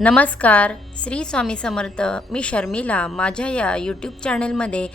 नमस्कार श्री स्वामी समर्थ. मी शर्मिला. माझ्या या यूट्यूब चॅनलमध्ये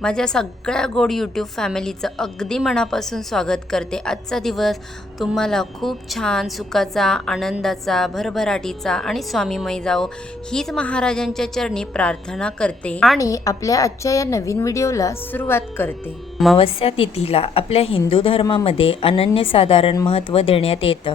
माझ्या सगळ्या गोड यूट्यूब फॅमिलीचं अगदी मनापासून स्वागत करते. आजचा दिवस तुम्हाला खूप छान सुखाचा आनंदाचा भरभराटीचा आणि स्वामीमय जाओ हीच महाराजांच्या चरणी प्रार्थना करते आणि आपल्या आजच्या या नवीन व्हिडिओला सुरुवात करते. अमावस्या तिथीला आपल्या हिंदू धर्मामध्ये अनन्यसाधारण महत्त्व देण्यात येतं.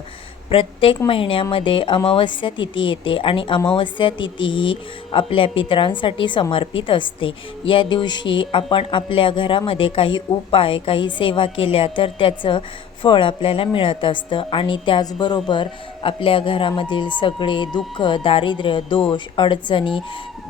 प्रत्येक महिन्यामध्ये अमावस्या तिथी येते आणि अमावस्या तिथी ही आपल्या पितरांसाठी समर्पित असते. या दिवशी आपण आपल्या घरामध्ये काही उपाय काही सेवा केल्या तर त्याचं फळ आपल्याला मिळत असतं आणि त्याचबरोबर आपल्या घरामधील सगळे दुःख दारिद्र्य दोष अडचणी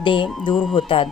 दे दूर होतात.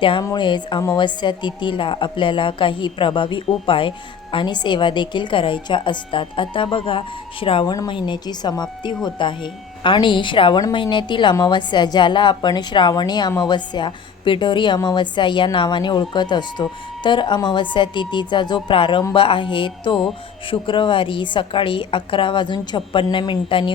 त्यामुळेच अमावस्या तिथीला आपल्याला काही प्रभावी उपाय आणि सेवा देखील करायच्या असतात. आता बघा श्रावण महिन्याची समाप्ती होत आहे. आणि श्रावण महिन्यातील अमावस्या ज्याला आपण श्रावणी अमावस्या पिठोरी अमावस्या या नावाने ओळखत असतो तर अमावस्या तिथीचा जो प्रारंभ आहे तो शुक्रवारी सकाळी अकरा वाजून छप्पन्न मिनिटांनी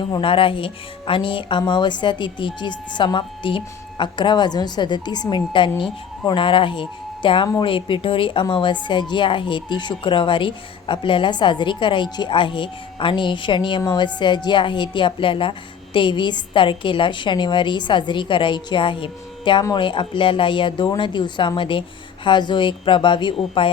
होणार आहे. आणि अमावस्या तिथीची समाप्ती अकरा वाजून सदतीस मिनिटांनी होणार आहे. त्यामुळे पिठोरी अमावस्या जी आहे ती शुक्रवारी आपल्याला साजरी करायची आहे आणि शनी अमावस्या जी आहे ती आपल्याला तेवीस तारखेला शनिवारी साजरी करायची आहे. त्यामुळे आपल्याला या दोन दिवसामध्ये हा जो एक प्रभावी उपाय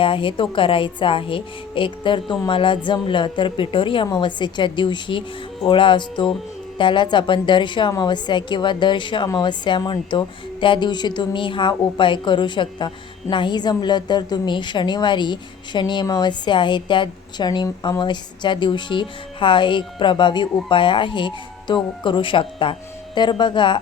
आहे तो करायचा आहे. एकतर तुम्हाला जमलं तर पिठोरी अमावस्येच्या दिवशी पोळा असतो त्यालाच आपण दर्श अमावस्या किंवा दर्श अमावस्या म्हणतो. त्या दिवशी तुम्ही हा उपाय करू शकता. नाही जमलं तर तुम्ही शनिवारी शनी अमावस्या आहे. त्या शनी अमावस्याच्या दिवशी हा एक प्रभावी उपाय आहे. तो करू शकता. तर बघा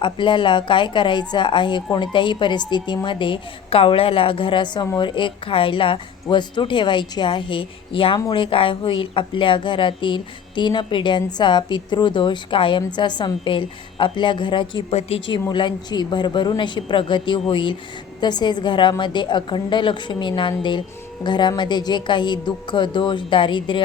आपल्याला काय करायचं आहे कोणत्याही परिस्थितीमध्ये कावळ्याला घरासमोर एक खायला वस्तू ठेवायची आहे. यामुळे काय होईल? आपल्या घरातील तीन पिढ्यांचा पितृदोष कायमचा संपेल. आपल्या घराची पतीची मुलांची भरभरून अशी प्रगती होईल. तसेच घरामध्ये अखंड लक्ष्मी नांदेल. घरामध्ये जे काही दुःख दोष दारिद्र्य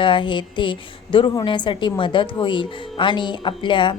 आहे ते दूर होण्यासाठी मदत होईल आणि आपल्या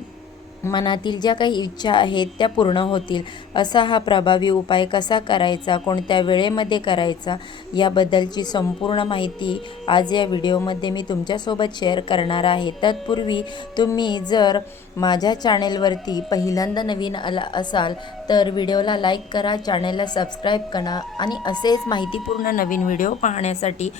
मनातील ज्या काही इच्छा आहेत त्या पूर्ण होतील. असा हा प्रभावी उपाय कसा करायचा? कोणत्या वेळेमध्ये करायचा? याबद्दलची संपूर्ण माहिती आज या व्हिडिओमध्ये मी तुमच्यासोबत शेअर करणार आहे. तत्पूर्वी तुम्ही जर माझ्या चॅनेलवरती पहिल्यांदा नवीन आला असाल तर व्हिडिओला लाईक करा चॅनेलला सबस्क्राईब करा आणि असेच माहितीपूर्ण नवीन व्हिडिओ पाहण्यासाठी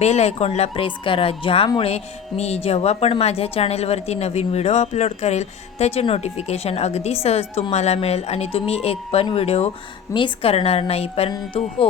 बेल आयकॉनला प्रेस करा. ज्यामुळे मी जेव्हा पण माझ्या चॅनेलवरती नवीन व्हिडिओ अपलोड करेल त्याचे नोटिफिकेशन अगदी सहज तुम्हाला मिळेल आणि तुम्ही एक पण व्हिडिओ मिस करणार नाही. परंतु हो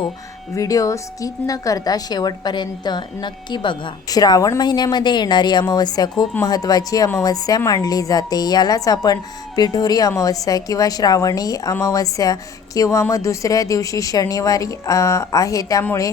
व्हिडिओ स्किप न करता शेवटपर्यंत नक्की बघा. श्रावण महिन्यामध्ये येणारी अमावस्या खूप महत्त्वाची अमावस्या मानली जाते. यालाच आपण पिठोरी अमावस्या किंवा श्रावणी अमावस्या किंवा मग दुसऱ्या दिवशी शनिवारी आहे. त्यामुळे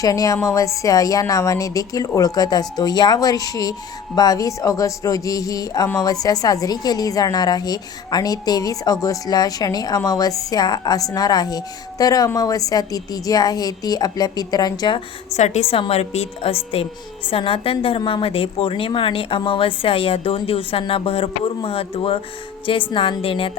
शनी अमावस्या या नावाने देखील ओळखत असतो. यावर्षी बावीस ऑगस्ट रोजी ही अमावस्या साजरी केली जाणार आहे आणि तेवीस ऑगस्टला शनी अमावस्या असणार आहे. तर अमावस्या तिथी जी आहे ती आपल्या पितरांच्यासाठी समर्पित असते. सनातन धर्मामध्ये पौर्णिमा आणि अमावस्या या दोन दिवसांना भरपूर महत्त्वचे स्नान देण्यात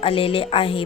आलेले आहे.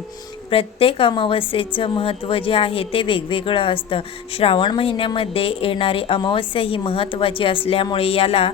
प्रत्येक अमावस्येचं महत्त्व जे आहे ते वेगवेगळं असतं. श्रावण महिन्यामध्ये येणारी अमावस्या ही महत्त्वाची असल्यामुळे याला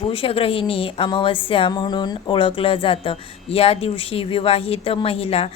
पुषग्रहिणी अमावस्या म्हणून ओळखलं जातं. या दिवशी विवाहित महिला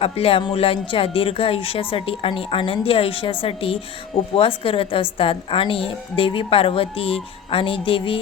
आपल्या मुलांच्या दीर्घ आयुष्यासाठी आणि आनंदी आयुष्यासाठी उपवास करत असतात. आणि देवी पार्वती आणि देवी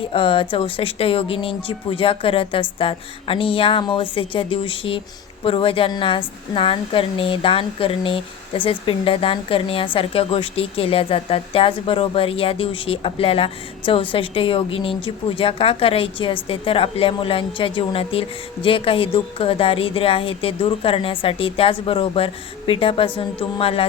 चौसष्ट योगिनींची पूजा करत असतात. आणि या अमावस्येच्या दिवशी पूर्वजांना स्नान करणे दान करणे तसेच पिंडदान करणे यासारख्या गोष्टी केल्या जातात. त्याचबरोबर या दिवशी आपल्याला चौसष्ट योगिनींची पूजा का करायची असते? तर आपल्या मुलांच्या जीवनातील जे काही दुःख दारिद्र्य आहे ते दूर करण्यासाठी त्याचबरोबर पिठापासून तुम्हाला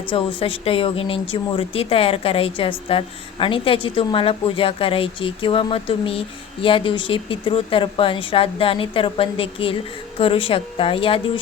चौसष्ट योगिनींची मूर्ती तयार करायची असतात आणि त्याची तुम्हाला पूजा करायची. किंवा मग तुम्ही या दिवशी पितृतर्पण श्राद्ध आणि तर्पण देखील करू शकता. या दिवशी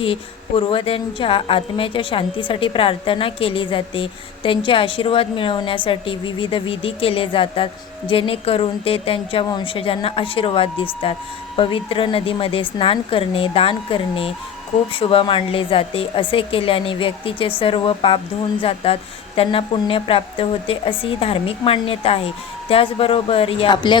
पूर्वजांच्या आत्म्याच्या शांतीसाठी प्रार्थना केली जाते. त्यांचे आशीर्वाद मिळवण्यासाठी विविध विधी केले जातात जेणेकरून ते त्यांच्या वंशजांना आशीर्वाद दिसतात. पवित्र नदीमध्ये स्नान करणे दान करणे खूप शुभ मानले जाते. असे केल्याने व्यक्तीचे सर्व पाप धुवून जातात त्यांना पुण्य प्राप्त होते अशी धार्मिक मान्यता आहे. त्याचबरोबर या आपल्या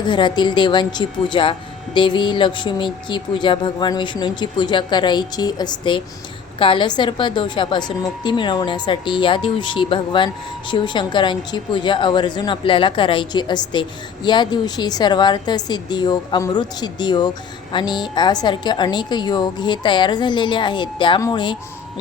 घरातील देवांची पूजा देवी लक्ष्मीची पूजा भगवान विष्णूंची पूजा करायची असते. कालसर्प दोषापासून मुक्ती मिळवण्यासाठी या दिवशी भगवान शिवशंकरांची पूजा आवर्जून आपल्याला करायची असते. या दिवशी सर्वार्थ सिद्धियोग अमृत सिद्धियोग आणि यासारखे अनेक योग हे तयार झालेले आहेत. त्यामुळे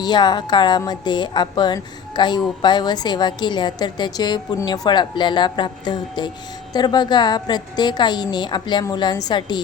या काळामध्ये आपण काही उपाय व सेवा केल्या तर त्याचे पुण्यफळ आपल्याला प्राप्त होते. तर बघा प्रत्येक आईने आपल्या मुलांसाठी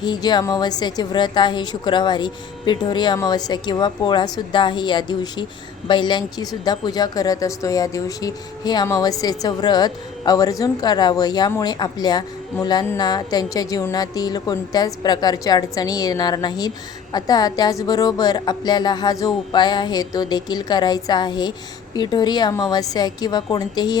ही जे अमावस्याचे व्रत आहे शुक्रवारी पिठोरी अमावस्या किंवा पोळासुद्धा आहे या दिवशी बैलांचीसुद्धा पूजा करत असतो. या दिवशी हे अमावस्येचं व्रत आवर्जून करावं यामुळे आपल्या मुलांना त्यांच्या जीवनातील कोणत्याच प्रकारच्या अडचणी येणार नाहीत. आता त्याचबरोबर आपल्याला हा जो उपाय आहे तो देखील करायचा आहे. पिठोरी अमावस्या किंवा कोणतेही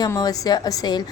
अमावस्या असेल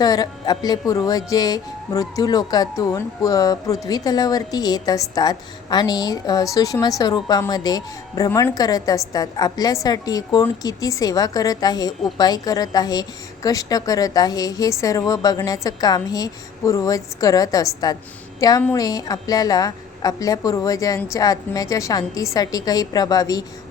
तर आपले पूर्वज जे मृत्यूलोकातून प पृथ्वी तलावरती येत असतात आणि सूक्ष्म स्वरूपामध्ये भ्रमण करत असतात. आपल्यासाठी कोण किती सेवा करत आहे उपाय करत आहे कष्ट करत आहे हे सर्व बघण्याचं काम हे पूर्वज करत असतात. त्यामुळे आपल्याला आपल्या पूर्वजांच्या आत्म्याच्या शांतीसाठी काही प्रभावी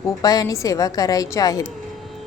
उपाय आणि सेवा करायच्या आहेत.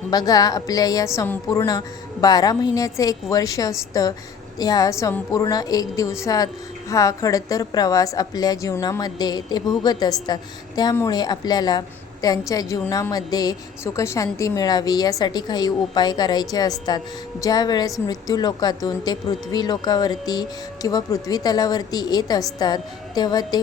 बघा आपल्या या संपूर्ण बारा महिन्याचं एक वर्ष असतं. ह्या संपूर्ण एक दिवसात हा खडतर प्रवास आपल्या जीवनामध्ये ते भोगत असतात. त्यामुळे आपल्याला त्यांच्या जीवनामध्ये सुखशांती मिळावी यासाठी काही उपाय करायचे असतात. ज्या वेळेस मृत्यू लोकातून ते पृथ्वी लोकावरती किंवा पृथ्वी तलावरती येत असतात तेव्हा ते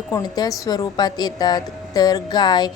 कोणत्या स्वरूपात येतात? तर गाय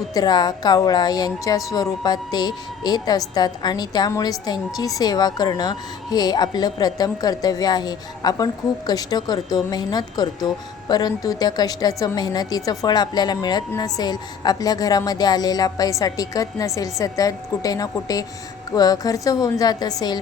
कुत्रा कावळा यांच्या स्वरूपात ते येत असतात आणि त्यामुळेच त्यांची सेवा करणं हे आपलं प्रथम कर्तव्य आहे. आपण खूप कष्ट करतो मेहनत करतो परंतु त्या कष्टाचं मेहनतीचं फळ आपल्याला मिळत नसेल आपल्या घरामध्ये आलेला पैसा टिकत नसेल सतत कुठे ना कुठे क- खर्च होऊन जात असेल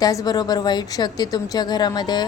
त्याचबरोबर वाईट शक्ती तुमच्या घरामध्ये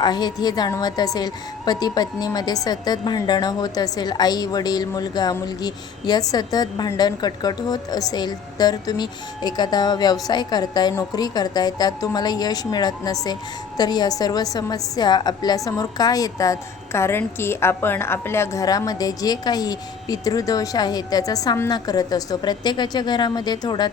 आहेत हे जाणवत असेल. पती पत्नीमध्ये सतत भांडणं होत असेल. आई वडील मुलगा मुलगी यात सतत भांडण कटकट होत असेल. तर तुम्ही एखादा व्यवसाय करताय नोकरी करताय त्यात तुम्हाला यश मिळत नसेल. तर या सर्व समस्या आपल्यासमोर का येतात? कारण की आपण आपल्या घरामध्ये जे काही पितृदोष आहे त्याचा सामना करत असतो. प्रत्येकाच्या घरामध्ये थोडा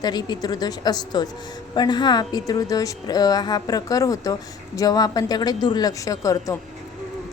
तरी पितृदोष असतोच. पण हा पितृदोष प्र हा प्रकर होतो जेव्हा आपण त्याकडे दुर्लक्ष करतो.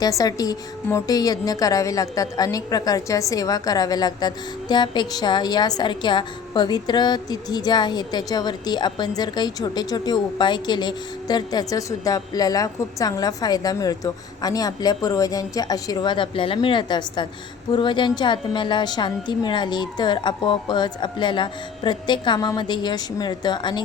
त्यासाठी मोठे यज्ञ करावे लागतात अनेक प्रकारच्या सेवा कराव्या लागतात. त्यापेक्षा यासारख्या पवित्र तिथी ज्या आहेत त्याच्यावरती आपण जर काही छोटे छोटे उपाय केले तर त्याचासुद्धा आपल्याला खूप चांगला फायदा मिळतो आणि आपल्या पूर्वजांचे आशीर्वाद आपल्याला मिळत असतात. पूर्वजांच्या आत्म्याला शांती मिळाली तर आपोआपच आपल्याला प्रत्येक कामामध्ये यश मिळतं आणि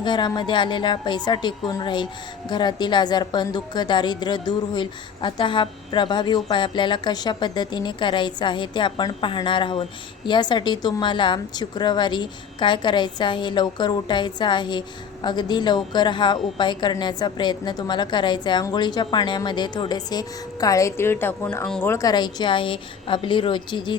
घरामध्ये आलेला पैसा टिकून राहील. घरातील आजारपण दुःख दारिद्र्य दूर होईल. आता हा प्रभावी उपाय आपल्याला कशा पद्धतीने करायचा आहे ते आपण पाहणार आहोत. यासाठी तुम्हाला शुक्रवारी काय करायचं आहे? लवकर उठायचं आहे? अगदी लवकर हा उपाय करण्याचा प्रयत्न तुम्हाला करायचा आहे. आंघोळीच्या पाण्यामध्ये थोडेसे काळे तीळ टाकून आंघोळ करायची आहे. आपली रोजची जी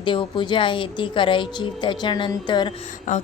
देवपूजा आहे ती करायची. त्याच्यानंतर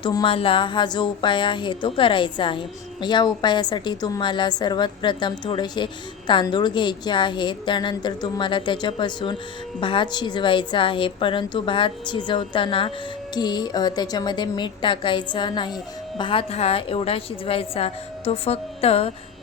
तुम्हाला हा जो उपाय आहे तो करायचा आहे. या उपायासाठी तुम्हाला सर्वात प्रथम थोडेसे तांदूळ घ्यायचे आहेत त्यानंतर तुम्हाला त्याच्यापासून भात शिजवायचा आहे. परंतु भात शिजवताना की त्याच्यामध्ये मीठ टाकायचा नाही. भात हा एवढा शिजवायचा तो फक्त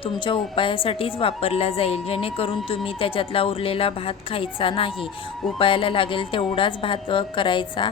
तुमच्या उपायासाठीच वापरला जाईल. जेणेकरून तुम्ही त्याच्यातला उरलेला भात खायचा नाही. उपायाला लागेल तेवढाच भात करायचा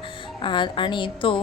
आणि तो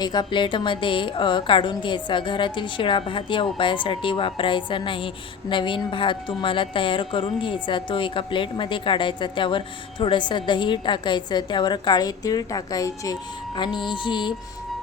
एका प्लेटमध्ये काढून घ्यायचा. घरातील शिळा भात या उपायासाठी वापरायचा नाही. नवीन भात तुम्हाला तयार करून घ्यायचा. तो एका प्लेटमध्ये काढायचा. त्यावर थोडंसं दही टाकायचं. त्यावर काळे तीळ टाकायचे आणि ही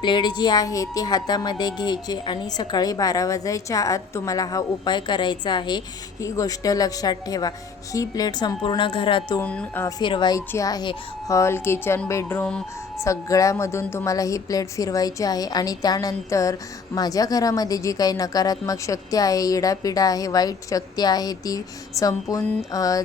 प्लेट जी आहे ती हातामध्ये घ्यायची आणि सकाळी बारा वाजायच्या आत तुम्हाला हा उपाय करायचा आहे. ही गोष्ट लक्षात ठेवा. ही प्लेट संपूर्ण घरातून फिरवायची आहे. हॉल किचन बेडरूम सगळ्यामधून तुम्हाला ही प्लेट फिरवायची आहे आणि त्यानंतर माझ्या घरामध्ये जी काही नकारात्मक शक्ती आहे इडापिडा आहे वाईट शक्ती आहे ती संपून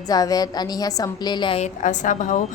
जाव्यात आणि ह्या संपलेल्या आहेत असा भाव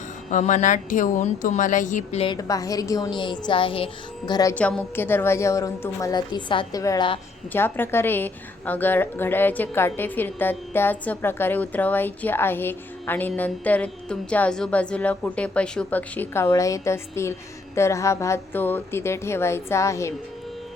मनात ठेवून तुम्हाला ही प्लेट बाहेर घेऊन यायचं आहे. घराच्या मुख्य दरवाज्यावरून तुम्हाला ती सात वेळा ज्या प्रकारे गड घड्याळाचे काटे फिरतात त्याच प्रकारे उतरवायची आहे. आणि नंतर तुमच्या आजूबाजूला कुठे पशुपक्षी कावळा येत असतील तर हा भात तो तिथे ठेवायचा आहे.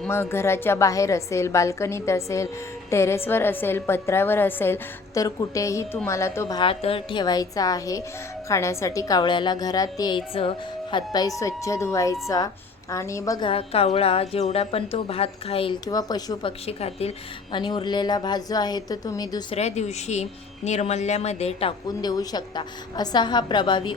मग घराच्या बाहेर असेल बाल्कनीत असेल टेरेसवर असेल पत्र्यावर असेल तर कुठेही तुम्हाला तो भात ठेवायचा आहे. खाण्यासाठी कावळ्याला घरात यायचं हातपाय स्वच्छ धुवायचा. आणि बघा कावळा जेवढा पण तो भात खाईल किंवा पशुपक्षी खातील आणि उरलेला भात जो आहे तो तुम्ही दुसऱ्या दिवशी निर्मल्यामध्ये टाकून देऊ शकता. असा हा प्रभावी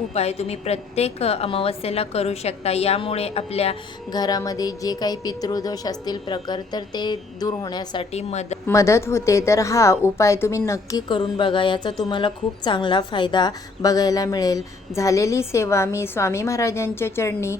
उपाय तुम्ही प्रत्येक अमावस्येला करू शकता. यामुळे आपल्या घरामध्ये जे काही पितृदोष असतील प्रकार तर ते दूर होण्यासाठी मद मदत होते. तर हा उपाय तुम्ही नक्की करून बघा. याचा तुम्हाला खूप चांगला फायदा बघायला मिळेल. झालेली सेवा मी स्वामी महाराजांच्या चरणी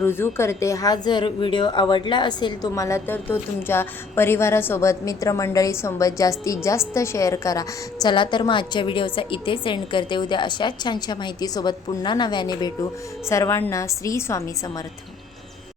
रुजू करते. करते हा जर व्हिडिओ आवडला असेल तुम्हाला तर तो तुमच्या परिवारासोबत मित्रमंडळीसोबत जास्तीत जास्त शेअर करा. चला तर मग आजच्या व्हिडिओचा इथे सेंड करते. उद्या अशाच छानशा माहितीसोबत पुन्हा नव्याने भेटू. सर्वांना श्री स्वामी समर्थ.